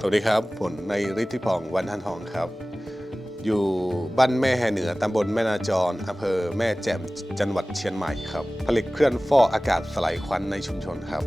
สวัสดีครับผมในายฤทธิพงศ์วันทันทองครับ อยู่บ้านแม่แห่เหนือตำบลแม่นาจรอำเภอแม่แจ่มจังหวัดเชียงใหม่ครับ ผลิตเครื่องฟอกอากาศสลายควันในชุมชนครับ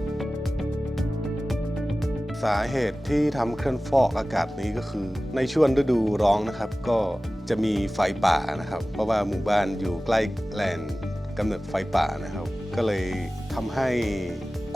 สาเหตุที่ทำเครื่องฟอกอากาศนี้ก็คือ ในช่วงฤดูร้อนนะครับ ก็จะมีไฟป่านะครับ เพราะว่าหมู่บ้านอยู่ใกล้แหล่งกำเนิดไฟป่านะครับ ก็เลยทำให้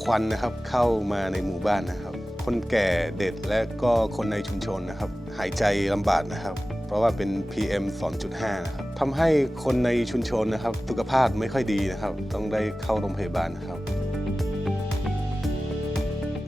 ควันนะครับเข้ามาในหมู่บ้านนะครับ คนแก่เด็กและก็คนในชุมชนนะครับ หายใจลำบากนะครับ เพราะว่าเป็น PM 2.5 นะครับทำให้คนในชุมชนนะครับ สุขภาพไม่ค่อยดีนะครับ ต้องได้เข้าโรงพยาบาลนะครับ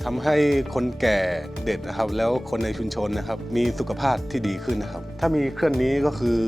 ทำให้คนแก่เด็กนะครับ แล้วคนในชุมชนนะครับ มีสุขภาพที่ดีขึ้นนะครับ ถ้ามีเครื่องนี้ก็คือ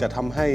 จะทำให้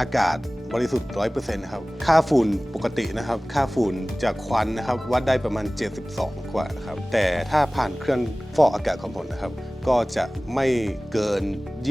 อากาศ บริสุทธิ์ร้อยเปอร์เซ็นะครับ ค่าฝุ่นปกตินะครับ ค่าฝุ่นจากควันนะครับ วัดได้ประมาณ 72 กว่านะครับ แต่ถ้าผ่านเครื่องฟอกอากาศของผมนะครับ ก็จะไม่เกิน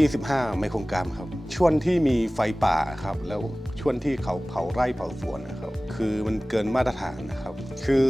25 ไมโครกรัมครับ ช่วงที่มีไฟป่าครับ แล้วช่วงที่เขาเผาไร่เผาสวนนะครับ คือมันเกินมาตรฐานนะครับ คือ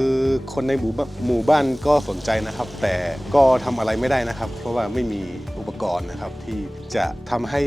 คนในหมู่บ้านหมู่บ้านก็สนใจนะครับ แต่ก็ทำอะไรไม่ได้นะครับ เพราะว่าไม่มีอุปกรณ์นะครับ ที่จะทำให้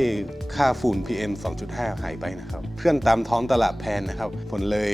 ค่าฝุ่น PM 2.5 หายไปนะครับ เพื่อนตามท้องตลาดแพนนะครับผมเลย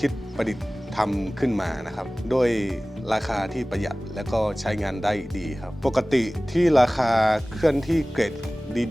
คิดประดิษฐ์ทำขึ้นมานะครับ ด้วยราคาที่ประหยัดและก็ใช้งานได้ดีครับ ปกติที่ราคาเคลื่อนที่เกรด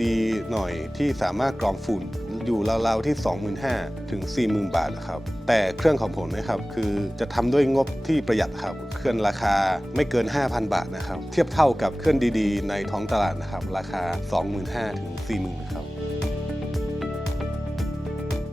ดีๆ หน่อยที่สามารถกรองฝุ่น อยู่ราวๆที่ 25,000ถึง 40,000 บาทนะครับ แต่เครื่องของผมนะครับคือจะทำด้วยงบที่ประหยัดครับ เครื่องราคาไม่เกิน 5,000 บาทนะครับ เทียบเท่ากับเครื่องดีๆ ในท้องตลาดนะครับ ราคา 25,000ถึง 40,000 ครับ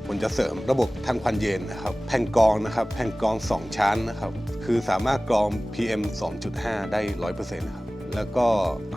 ผมจะเสริมระบบทางควันเย็นนะครับ แผ่นกรองนะครับ แผ่นกรอง 2 ชั้นนะครับ คือสามารถกรอง PM 2.5 ได้ 100%นะครับ แล้วก็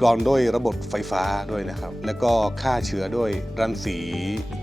กรองด้วยระบบไฟฟ้าด้วยนะครับ แล้วก็ฆ่าเชื้อด้วยรังสี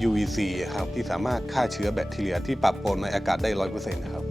UVC ครับที่สามารถฆ่าเชื้อแบคทีเรียที่ปรับปนในอากาศได้100%นะครับ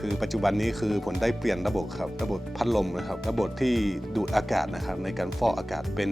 คือปัจจุบันนี้คือผมได้เปลี่ยนระบบครับ ระบบพัดลมนะครับ ระบบที่ดูดอากาศนะครับ ในการฟอกอากาศเป็น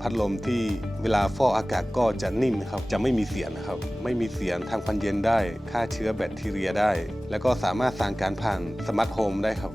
พัดลมที่เวลาฟอกอากาศก็จะนิ่มนะครับ จะไม่มีเสียงนะครับ ไม่มีเสียงทางควันเย็นได้ ฆ่าเชื้อแบคทีเรียได้ แล้วก็สามารถสั่งการผ่านสมาร์ทโฮมได้ครับ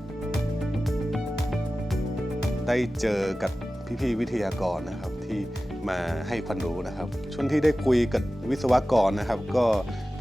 ได้เจอกับพี่ๆวิทยากรนะครับที่มาให้ความรู้นะครับ ช่วงที่ได้คุยกับวิศวกรนะครับ ก็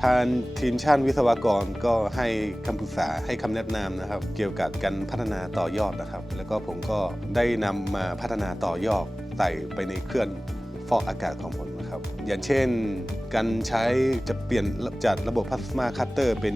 ทางทีมช่างวิศวกรก็ให้คำปรึกษาให้คำแนะนำนะครับ เกี่ยวกับการพัฒนาต่อยอดนะครับ แล้วก็ผมก็ได้นำมาพัฒนาต่อยอดใส่ไปในเครื่องฟอกอากาศของผมนะครับ อย่างเช่น การใช้จะเปลี่ยนจากระบบพลาสมาคัตเตอร์เป็น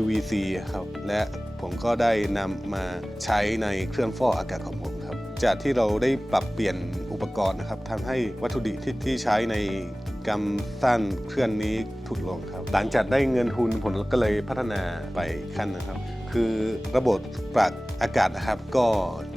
UVC ครับและ ผมก็ได้นำมาใช้ในเครื่องฟอกอากาศของผมครับ จากที่เราได้ปรับเปลี่ยนอุปกรณ์นะครับทำให้วัตถุดิบที่ที่ใช้ในการสร้างเครื่องนี้ถูกลงครับ หลังจากได้เงินทุนผมก็เลยพัฒนาไปขั้นนะครับ คือระบบปรับอากาศนะครับ ก็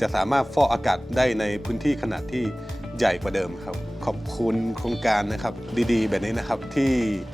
จะสามารถฟอกอากาศได้ในพื้นที่ขนาดที่ใหญ่กว่าเดิมครับ ขอบคุณโครงการนะครับดีๆ แบบนี้นะครับที่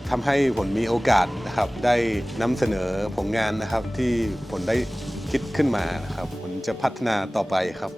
ทำให้ผมมีโอกาสนะครับได้นำเสนอผลงานนะครับที่ผมได้คิดขึ้นมานะครับผมจะพัฒนาต่อไปครับ